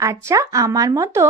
আচ্ছা আমার মতো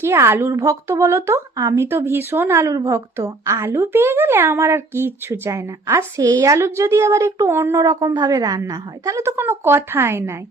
কি আলুর ভক্ত বলো তো? আমি তো ভীষণ আলুর ভক্ত। আলু পেয়ে গেলে আমার আর কিচ্ছু চাই না। আর সেই আলুর যদি আবার একটু অন্যরকম ভাবে রান্না হয়, তাহলে তো কোনো কথাই নাই।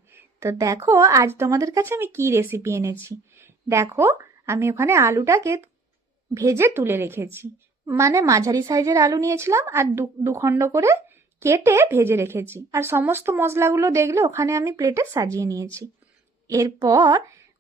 তো দেখো, আজ তোমাদের কাছে আমি কি রেসিপি এনেছি। দেখো, আমি ওখানে আলুটাকে ভেজে তুলে রেখেছি। মানে মাঝারি সাইজের আলু নিয়েছিলাম আর দুখণ্ড করে কেটে ভেজে রেখেছি। আর সমস্ত মশলাগুলো দেখলে ওখানে আমি প্লেটে সাজিয়ে নিয়েছি। এরপর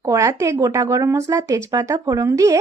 কড়াতে গোটা গরম মশলা, তেজপাতা, ফোড়ন দিয়ে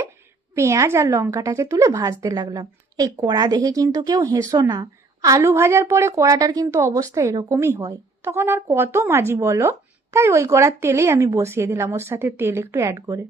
পেঁয়াজ আর লঙ্কাটাকে তুলে ভাজতে লাগলাম। এই কড়া দেখে কিন্তু কেউ হেসো না। আলু ভাজার পরে কড়াটার কিন্তু অবস্থা এরকমই হয়। তখন আর কত মাজি বলো? তাই ওই কড়ার তেলেই আমি বসিয়ে দিলাম, ওর সাথে তেল একটু অ্যাড করে।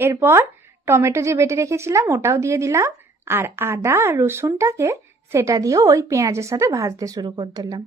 এরপর টমেটো যে বেটে রেখেছিলাম, ওটাও দিয়ে দিলাম। আর আদা আর রসুনটাকে সেটা দিয়েও ওই পেঁয়াজের সাথে ভাজতে শুরু করে দিলাম।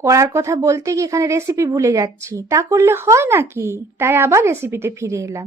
করার কথা বলতে গিয়ে এখানে রেসিপি ভুলে যাচ্ছি। তা করলে হয় নাকি? তাই আবার রেসিপিতে ফিরে এলাম।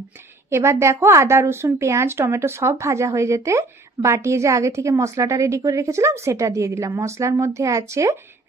এবার দেখো আদা, রসুন, পেঁয়াজ, টমেটো সব ভাজা হয়ে যেতে বাটিয়ে যে আগে থেকে মশলাটা রেডি করে রেখেছিলাম, সেটা দিয়ে দিলাম। মশলার মধ্যে আছে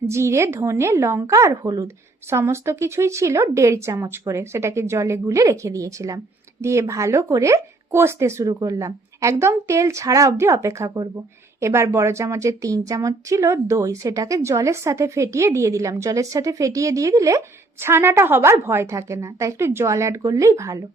জিরে, ধনে, লঙ্কা আর হলুদ। সমস্ত কিছুই ছিল দেড় চামচ করে। সেটাকে জলে গুলে রেখে দিয়েছিলাম। দিয়ে ভালো করে কষতে শুরু করলাম। একদম তেল ছাড়া অবধি অপেক্ষা করব। এবার বড় চামচের তিন চামচ ছিল দই, সেটাকে জলের সাথে ফেটিয়ে দিয়ে দিলাম। জলের সাথে ফেটিয়ে দিয়ে দিলে ছানাটা হবার ভয় থাকে না, তাই একটু জল অ্যাড করলেই ভালো।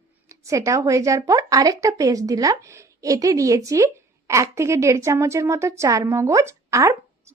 সেটাও হয়ে যাওয়ার পর আরেকটা পেস্ট দিলাম। এতে দিয়েছি এক থেকে দেড় চামচের মতো চার মগজ আর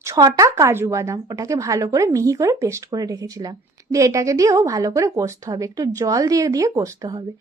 ছটা কাজু বাদাম। ওটাকে ভালো করে মিহি করে পেস্ট করে রেখেছিলাম। দিয়ে এটাকে দিয়েও ভালো করে কষতে হবে, একটু জল দিয়ে দিয়ে কষতে হবে।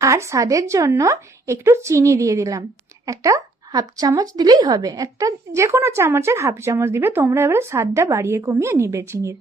আর স্বাদের জন্য একটু চিনি দিয়ে দিলাম। একটা হাফ চামচ দিলেই হবে। একটা যে কোনো চামচের হাফ চামচ দিবে, তোমরা এবারে স্বাদটা বাড়িয়ে কমিয়ে নিবে চিনির।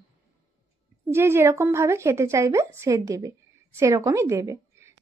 যে যেরকম ভাবে খেতে চাইবে, সে দেবে, সেরকমই দেবে।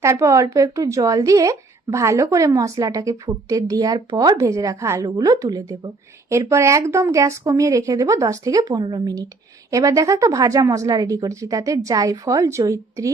তারপর অল্প একটু জল দিয়ে ভালো করে মশলাটাকে ফুটতে দেওয়ার পর ভেজে রাখা আলুগুলো তুলে দেব। এরপর একদম গ্যাস কমিয়ে রেখে দেবো দশ থেকে পনেরো মিনিট। এবার দেখো একটা ভাজা মশলা রেডি করেছি, তাতে জায়ফল জৈত্রী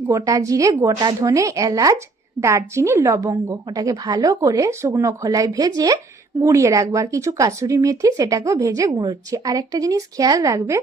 গোটা জিরে, গোটা ধনে, এলাচ দারচিনি লবঙ্গ। ওটাকে ভালো করে শুকনো খোলায় ভেজে গুঁড়িয়ে রাখব। আর কিছু কাসুরি মেথি সেটাকেও ভেজে গুঁড়োচ্ছি। আর একটা জিনিস খেয়াল রাখবে,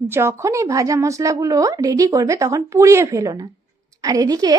যখন এই ভাজা মশলাগুলো রেডি করবে তখন পুড়িয়ে ফেলো না। আর এদিকে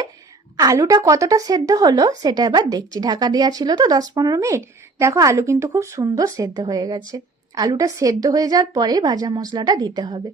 আলুটা কতটা সেদ্ধ হলো সেটা এবার দেখছি। ঢাকা দেওয়া ছিল তো দশ পনেরো মিনিট। দেখো আলু কিন্তু খুব সুন্দর সেদ্ধ হয়ে গেছে। আলুটা সেদ্ধ হয়ে যাওয়ার পরেই ভাজা মশলাটা দিতে হবে।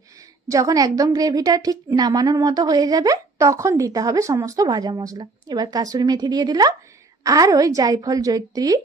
যখন একদম গ্রেভিটা ঠিক নামানোর মতো হয়ে যাবে তখন দিতে হবে সমস্ত ভাজা মশলা। এবার কাসুরি মেথি দিয়ে দিলাম, আর ওই জায়ফল জৈত্রী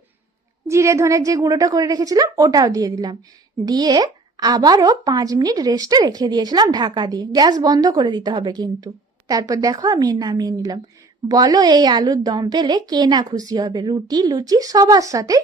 জিরে, ধনের যে গুঁড়োটা করে রেখেছিলাম, ওটাও দিয়ে দিলাম। দিয়ে আবারও পাঁচ মিনিট রেস্টে রেখে দিয়েছিলাম ঢাকা দিয়ে। গ্যাস বন্ধ করে দিতে হবে কিন্তু। তারপর দেখো আমি নামিয়ে নিলাম। বলো এই আলুর দম পেলে কে না খুশি হবে? রুটি, লুচি, সবার সাথে